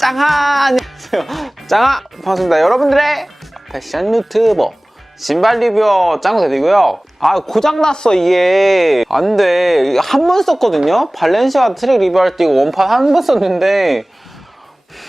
짱하! 안녕하세요 짱하! 반갑습니다. 여러분들의 패션 유튜버 신발 리뷰어 짱구 대리고요. 아 고장났어 이게. 안 돼. 한 번 썼거든요? 발렌시아가 트랙 리뷰할 때 이거 원판 한 번 썼는데.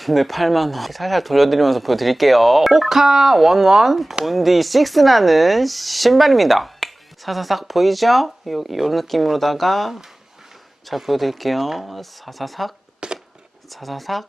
네 8만원. 살살 돌려드리면서 보여드릴게요. 호카 원원 본디 6라는 신발입니다. 사사삭 보이죠? 요, 요 느낌으로다가 잘 보여드릴게요. 사사삭. 사사삭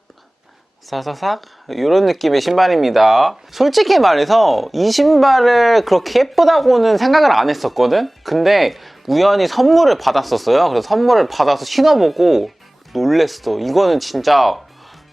사사삭? 이런 느낌의 신발입니다. 솔직히 말해서 이 신발을 그렇게 예쁘다고는 생각을 안 했었거든? 근데 우연히 선물을 받았었어요. 그래서 선물을 받아서 신어보고 놀랬어. 이거는 진짜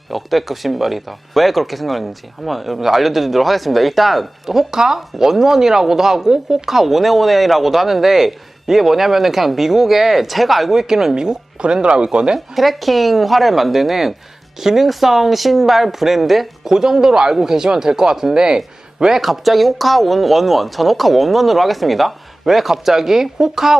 역대급 신발이다. 왜 그렇게 생각했는지 한번 여러분들 알려드리도록 하겠습니다. 일단 호카 원원이라고도 하고 호카 오네오네라고도 하는데 이게 뭐냐면은 그냥 미국에 제가 알고 있기로는 미국 브랜드로 알고 있거든? 트래킹화를 만드는 기능성 신발 브랜드? 그 정도로 알고 계시면 될 것 같은데 왜 갑자기 호카 원- 원원? 전 호카 원원으로 하겠습니다. 왜 갑자기 호카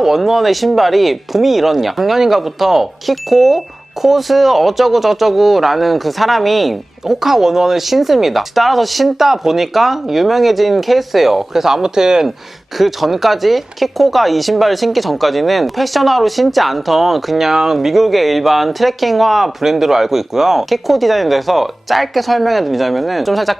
원원의 신발이 붐이 일었냐? 작년인가부터 키코 코스 어쩌고 저쩌고 라는 그 사람이 호카 원원을 신습니다. 따라서 신다 보니까 유명해진 케이스예요. 그래서 아무튼 그 전까지 키코가 이 신발을 신기 전까지는 패셔너로 신지 않던 그냥 미국의 일반 트레킹화 브랜드로 알고 있고요. 키코 디자인에 대해서 짧게 설명해 드리자면은 좀 살짝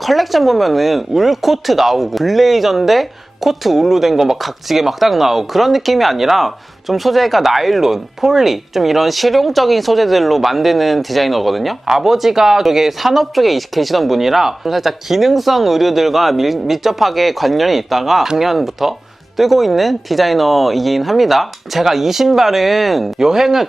컬렉션 보면은 울 코트 나오고 블레이저인데 코트 울로 된 거 막 각지게 막 딱 나오고 그런 느낌이 아니라 좀 소재가 나일론, 폴리 좀 이런 실용적인 소재들로 만드는 디자이너거든요. 아버지가 저게 산업 쪽에 계시던 분이라 좀 살짝 기능성 의류들과 밀, 밀접하게 관련이 있다가 작년부터 뜨고 있는 디자이너이긴 합니다. 제가 이 신발은 여행을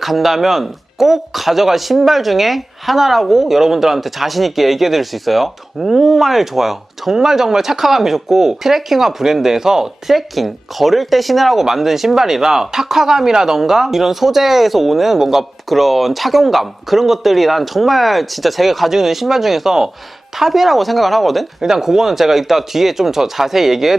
간다면 꼭 가져갈 신발 중에 하나라고 여러분들한테 자신있게 얘기해 드릴 수 있어요. 정말 좋아요 정말 정말 착화감이 좋고 트레킹화 브랜드에서 트레킹 걸을 때 신으라고 만든 신발이라 착화감이라던가 이런 소재에서 오는 뭔가 그런 착용감 그런 것들이 난 정말 진짜 제가 가지고 있는 신발 중에서 탑이라고 생각을 하거든? 일단 그거는 제가 이따 뒤에 좀더 자세히 얘기해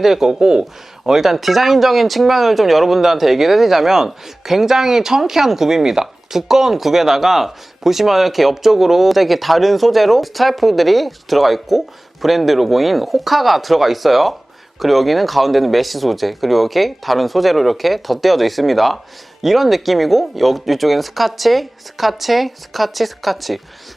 드릴 거고 어, 일단 디자인적인 측면을 좀 여러분들한테 얘기해 드리자면 굉장히 청키한 굽입니다 두꺼운 굽에다가 보시면 이렇게 옆쪽으로 이렇게 다른 소재로 스트라이프들이 들어가 있고 브랜드 로고인 호카가 들어가 있어요 그리고 여기는 가운데는 메쉬 소재 그리고 여기 다른 소재로 이렇게 덧대어져 있습니다. 이런 느낌이고 여, 이쪽에는 스카치 스카치 스카치 스카치.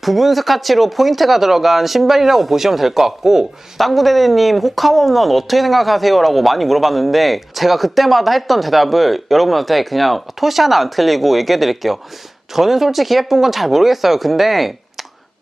부분 스카치로 포인트가 들어간 신발이라고 보시면 될 것 같고 땅구대대님 호카원원 어떻게 생각하세요? 라고 많이 물어봤는데 제가 그때마다 했던 대답을 여러분한테 그냥 토시 하나 안 틀리고 얘기해 드릴게요. 저는 솔직히 예쁜 건 잘 모르겠어요. 근데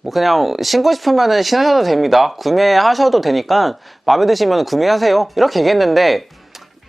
뭐 그냥 신고 싶으면 신으셔도 됩니다. 구매하셔도 되니까 마음에 드시면 구매하세요. 이렇게 얘기했는데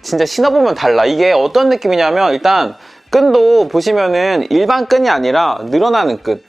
진짜 신어보면 달라. 이게 어떤 느낌이냐면 일단 끈도 보시면은 일반 끈이 아니라 늘어나는 끈.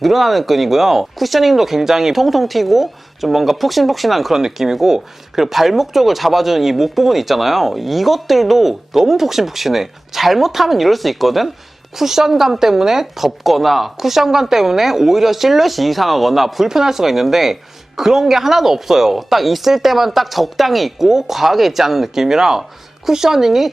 늘어나는 끈이고요. 쿠셔닝도 굉장히 통통 튀고 좀 뭔가 푹신푹신한 그런 느낌이고 그리고 발목 쪽을 잡아주는 이 목 부분 있잖아요. 이것들도 너무 푹신푹신해. 잘못하면 이럴 수 있거든 쿠션감 때문에 덥거나 쿠션감 때문에 오히려 실루엣이 이상하거나 불편할 수가 있는데 그런 게 하나도 없어요. 딱 있을 때만 딱 적당히 있고 과하게 있지 않은 느낌이라 쿠셔닝이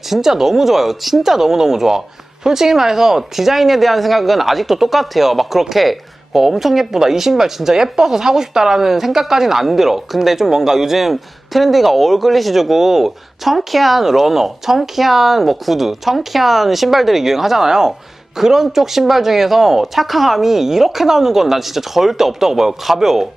진짜 너무 좋아요. 진짜 너무너무 좋아. 솔직히 말해서 디자인에 대한 생각은 아직도 똑같아요. 막 그렇게 와, 엄청 예쁘다. 이 신발 진짜 예뻐서 사고 싶다라는 생각까지는 안 들어. 근데 좀 뭔가 요즘 트렌디가 얼글리시 주고 청키한 러너 청키한 뭐 구두 청키한 신발들이 유행하잖아요. 그런 쪽 신발 중에서 착화감이 이렇게 나오는 건 난 진짜 절대 없다고 봐요. 가벼워.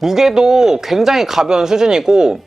무게도 굉장히 가벼운 수준이고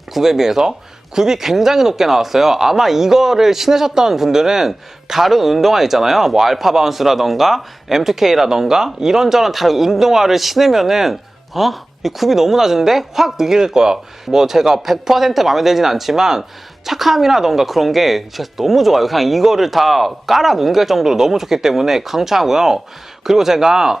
굽에 비해서 굽이 굉장히 높게 나왔어요. 아마 이거를 신으셨던 분들은 다른 운동화 있잖아요. 뭐 알파 바운스라던가 M2K라던가 이런저런 다른 운동화를 신으면은 어? 이 굽이 너무 낮은데? 확 느낄 거야 뭐 제가 100% 마음에 들진 않지만 착함이라던가 그런 게 진짜 너무 좋아요. 그냥 이거를 다 깔아 뭉갤 정도로 너무 좋기 때문에 강추하고요. 그리고 제가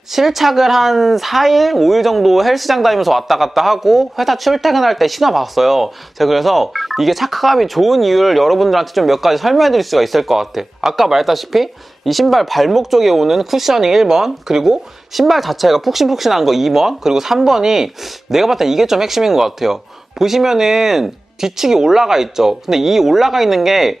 실착을 한 4일, 5일 정도 헬스장 다니면서 왔다 갔다 하고 회사 출퇴근할 때 신어봤어요. 제가 그래서 이게 착화감이 좋은 이유를 여러분들한테 좀 몇 가지 설명해 드릴 수가 있을 것 같아. 아까 말했다시피 이 신발 발목 쪽에 오는 쿠셔닝 1번 그리고 신발 자체가 푹신푹신한 거 2번 그리고 3번이 내가 봤을 때 이게 좀 핵심인 것 같아요. 보시면은 뒤축이 올라가 있죠. 근데 이 올라가 있는 게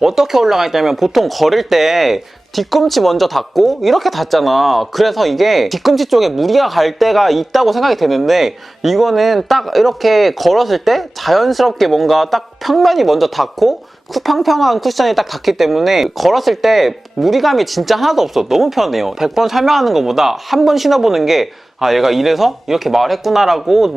어떻게 올라가 있냐면 보통 걸을 때 뒤꿈치 먼저 닿고 이렇게 닿잖아. 그래서 이게 뒤꿈치 쪽에 무리가 갈 때가 있다고 생각이 되는데 이거는 딱 이렇게 걸었을 때 자연스럽게 뭔가 딱 평면이 먼저 닿고 쿠- 평평한 쿠션이 딱 닿기 때문에 걸었을 때 무리감이 진짜 하나도 없어. 너무 편해요. 100번 설명하는 것보다 한 번 신어보는 게 아, 얘가 이래서 이렇게 말했구나라고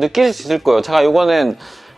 느낄 수 있을 거예요. 제가 이거는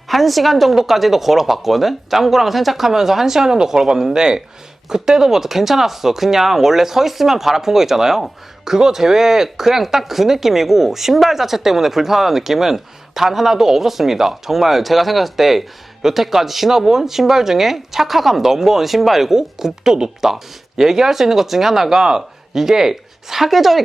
1시간 정도까지도 걸어봤거든? 짱구랑 생착하면서 1시간 정도 걸어봤는데 그때도 뭐 괜찮았어. 그냥 원래 서 있으면 발 아픈 거 있잖아요. 그거 제외 그냥 딱 그 느낌이고 신발 자체 때문에 불편한 느낌은 단 하나도 없었습니다. 정말 제가 생각했을 때 여태까지 신어본 신발 중에 착화감 넘버원 신발이고 굽도 높다. 얘기할 수 있는 것 중에 하나가 이게 사계절이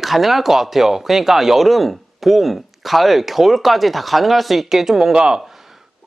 가능할 것 같아요. 그러니까 여름, 봄, 가을, 겨울까지 다 가능할 수 있게 좀 뭔가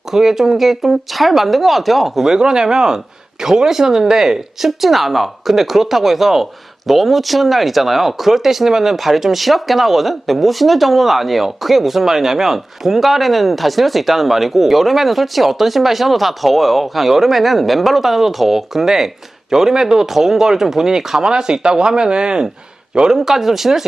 그게 좀 이게 좀 잘 만든 것 같아요. 왜 그러냐면 겨울에 신었는데 춥진 않아. 근데 그렇다고 해서 너무 추운 날 있잖아요. 그럴 때 신으면 발이 좀 시렵게 나거든? 근데 못 신을 정도는 아니에요. 그게 무슨 말이냐면 봄, 가을에는 다 신을 수 있다는 말이고 여름에는 솔직히 어떤 신발 신어도 다 더워요. 그냥 여름에는 맨발로 다녀도 더워. 근데 여름에도 더운 걸좀 본인이 감안할 수 있다고 하면은 여름까지도 신을 수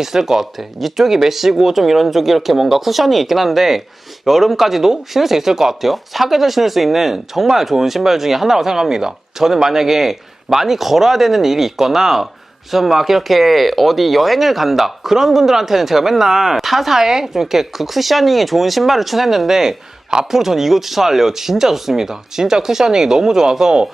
있을 것 같아. 이쪽이 메쉬고 좀 이런 쪽이 이렇게 뭔가 쿠션이 있긴 한데 여름까지도 신을 수 있을 것 같아요. 사계절 신을 수 있는 정말 좋은 신발 중에 하나라고 생각합니다. 저는 만약에 많이 걸어야 되는 일이 있거나 좀막 이렇게 어디 여행을 간다 그런 분들한테는 제가 맨날 타사에 좀 이렇게 그 쿠셔닝이 좋은 신발을 추천했는데 앞으로 전 이거 추천할래요. 진짜 좋습니다. 진짜 쿠셔닝이 너무 좋아서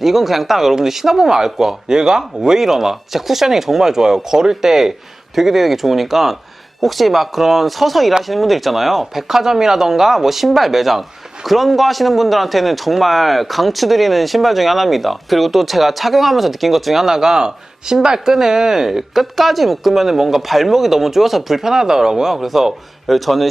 이건 그냥 딱 여러분들 신어보면 알 거야. 얘가 왜 이러나. 진짜 쿠셔닝이 정말 좋아요. 걸을 때 되게 되게 좋으니까 혹시 막 그런 서서 일하시는 분들 있잖아요. 백화점이라던가 뭐 신발 매장 그런 거 하시는 분들한테는 정말 강추드리는 신발 중에 하나입니다. 그리고 또 제가 착용하면서 느낀 것 중에 하나가 신발 끈을 끝까지 묶으면 뭔가 발목이 너무 쪼여서 불편하더라고요. 그래서 저는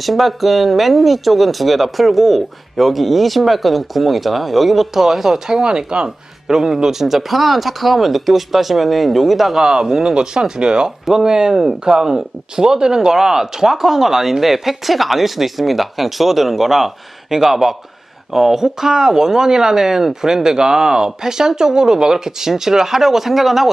신발끈 맨 위쪽은 두 개 다 풀고 여기 이 신발끈은 구멍 있잖아요. 여기부터 해서 착용하니까 여러분들도 진짜 편안한 착화감을 느끼고 싶다 하시면은 여기다가 묶는 거 추천드려요. 이거는 그냥 주워드는 거라 정확한 건 아닌데 팩트가 아닐 수도 있습니다. 그냥 주워드는 거라. 그러니까 막 어, 호카 원원이라는 브랜드가 패션 쪽으로 막 이렇게 진출을 하려고 생각은 하고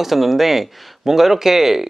있었는데 뭔가 이렇게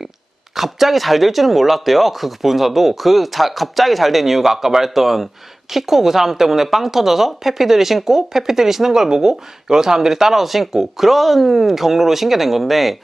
갑자기 잘 될 줄은 몰랐대요. 그 본사도. 그 자- 갑자기 잘 된 이유가 아까 말했던 키코 그 사람 때문에 빵 터져서 페피들이 신고 페피들이 신는 걸 보고 여러 사람들이 따라서 신고 그런 경로로 신게 된 건데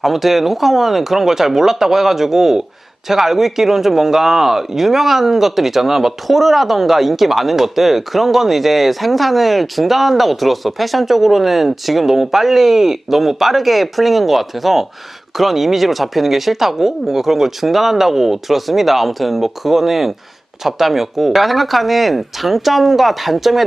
아무튼 호카원은 그런 걸 잘 몰랐다고 해가지고 제가 알고 있기로는 좀 뭔가 유명한 것들 있잖아. 뭐 토르라던가 인기 많은 것들 그런 거는 이제 생산을 중단한다고 들었어. 패션 쪽으로는 지금 너무 빨리 너무 빠르게 풀리는 것 같아서 그런 이미지로 잡히는 게 싫다고 뭔가 그런 걸 중단한다고 들었습니다. 아무튼 뭐 그거는 잡담이었고 제가 생각하는 장점과 단점에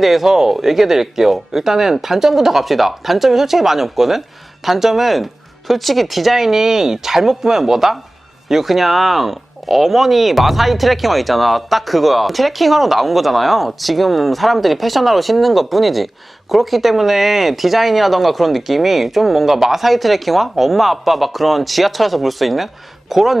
대해서 얘기해 드릴게요. 일단은 단점부터 갑시다. 단점이 솔직히 많이 없거든. 단점은 솔직히 디자인이 잘못 보면 뭐다? 이거 그냥 어머니 마사이 트래킹화 있잖아. 딱 그거야. 트래킹화로 나온 거잖아요. 지금 사람들이 패션화로 신는 것 뿐이지. 그렇기 때문에 디자인이라던가 그런 느낌이 좀 뭔가 마사이 트래킹화? 엄마, 아빠 막 그런 지하철에서 볼 수 있는 그런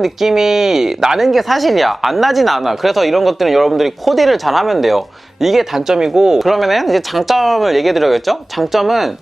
느낌이 나는 게 사실이야. 안 나진 않아. 그래서 이런 것들은 여러분들이 코디를 잘 하면 돼요. 이게 단점이고, 그러면은 이제 장점을 얘기해 드려야겠죠? 장점은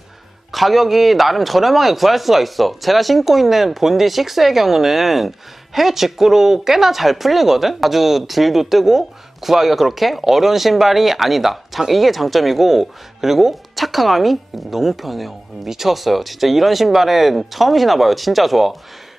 가격이 나름 저렴하게 구할 수가 있어. 제가 신고 있는 본디 6의 경우는 해외 직구로 꽤나 잘 풀리거든? 아주 딜도 뜨고 구하기가 그렇게 어려운 신발이 아니다. 장- 이게 장점이고 그리고 착화감이 너무 편해요. 미쳤어요. 진짜 이런 신발은 처음 신어봐요. 진짜 좋아.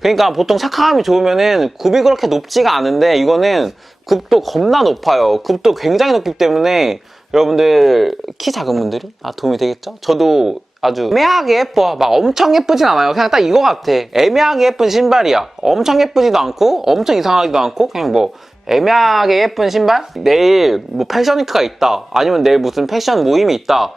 그러니까 보통 착화감이 좋으면은 굽이 그렇게 높지가 않은데 이거는 굽도 겁나 높아요. 굽도 굉장히 높기 때문에 여러분들 키 작은 분들이 아 도움이 되겠죠? 저도 아주 애매하게 예뻐. 막 엄청 예쁘진 않아요. 그냥 딱 이거 같아. 애매하게 예쁜 신발이야. 엄청 예쁘지도 않고 엄청 이상하지도 않고 그냥 뭐 애매하게 예쁜 신발? 내일 뭐 패션위크가 있다. 아니면 내일 무슨 패션 모임이 있다.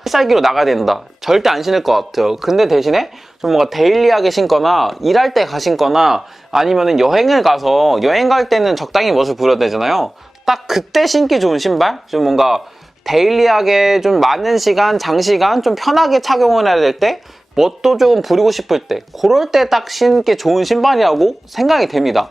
필살기로 나가야 된다. 절대 안 신을 것 같아요. 근데 대신에 좀 뭔가 데일리하게 신거나 일할 때 가신거나 아니면은 여행을 가서 여행 갈 때는 적당히 멋을 부려야 되잖아요. 딱 그때 신기 좋은 신발? 좀 뭔가 데일리하게 좀 많은 시간, 장시간 좀 편하게 착용을 해야 될 때, 멋도 조금 부리고 싶을 때, 그럴 때 딱 신기 좋은 신발이라고 생각이 됩니다.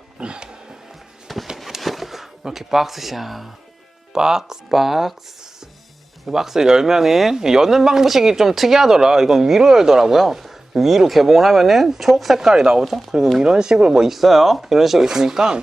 이렇게 박스샷. 박스, 박스. 이 박스 열면은, 여는 방식이 좀 특이하더라. 이건 위로 열더라고요. 위로 개봉을 하면은 초록 색깔이 나오죠? 그리고 이런 식으로 뭐 있어요. 이런 식으로 있으니까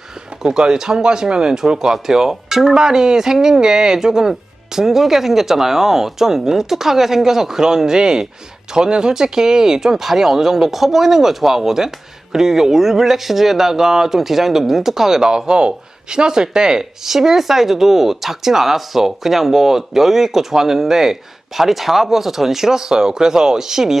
그것까지 참고하시면 좋을 것 같아요. 신발이 생긴 게 조금 둥글게 생겼잖아요. 좀 뭉툭하게 생겨서 그런지 저는 솔직히 좀 발이 어느 정도 커 보이는 걸 좋아하거든? 그리고 이게 올 블랙 슈즈에다가 좀 디자인도 뭉툭하게 나와서 신었을 때 11 사이즈도 작진 않았어. 그냥 뭐 여유 있고 좋았는데 발이 작아 보여서 전 싫었어요. 그래서 12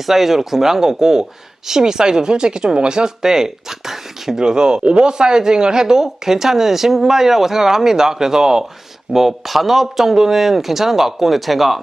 사이즈로 구매를 한 거고 12 사이즈도 솔직히 좀 뭔가 신었을 때 작다는 느낌이 들어서 오버사이징을 해도 괜찮은 신발이라고 생각을 합니다. 그래서 뭐 반업 정도는 괜찮은 것 같고 근데 제가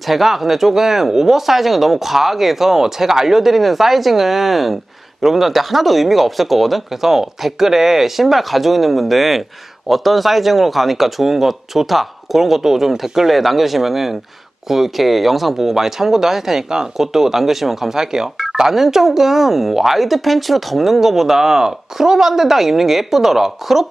제가 근데 조금 오버사이징을 너무 과하게 해서 제가 알려드리는 사이징은 여러분들한테 하나도 의미가 없을 거거든? 그래서 댓글에 신발 가지고 있는 분들 어떤 사이징으로 가니까 좋은 것 좋다. 그런 것도 좀 댓글에 남겨주시면은 그 이렇게 영상 보고 많이 참고도 하실 테니까 그것도 남겨주시면 감사할게요 나는 조금 와이드 팬츠로 덮는 것보다 크롭한 데다 입는 게 예쁘더라 크롭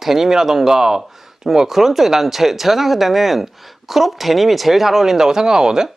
데님이라던가 좀 뭐 그런 쪽이 난 제, 제가 생각할 때는 크롭 데님이 제일 잘 어울린다고 생각하거든?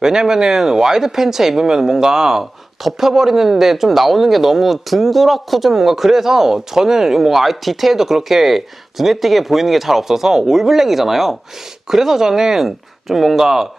왜냐면은 와이드 팬츠 입으면 뭔가 덮여버리는데 좀 나오는 게 너무 둥그렇고 좀 뭔가 그래서 저는 뭔가 아이 디테일도 그렇게 눈에 띄게 보이는 게 잘 없어서 올블랙이잖아요. 그래서 저는 좀 뭔가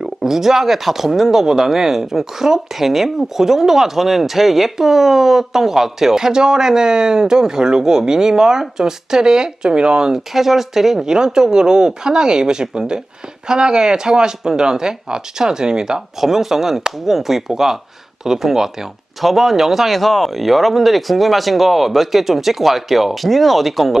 루즈하게 다 덮는 것보다는 좀 크롭 데님? 그 정도가 저는 제일 예뻤던 것 같아요. 캐주얼에는 좀 별로고 미니멀, 좀 스트릿, 좀 이런 캐주얼 스트릿 이런 쪽으로 편하게 입으실 분들, 편하게 착용하실 분들한테 아, 추천을 드립니다. 범용성은 90 V4가 더 높은 것 같아요. 저번 영상에서 여러분들이 궁금하신 거 몇 개 좀 찍고 갈게요. 비닐은 어디 건가?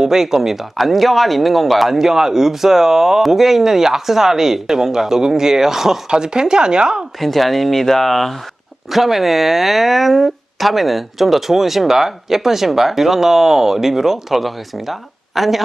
오베이 겁니다. 안경알 있는 건가요? 안경알 없어요. 목에 있는 이 악세사리 뭔가요? 녹음기예요. 바지 팬티 아니야? 팬티 아닙니다. 그러면은 다음에는 좀 더 좋은 신발, 예쁜 신발, 유러너 리뷰로 돌아오도록 하겠습니다. 안녕.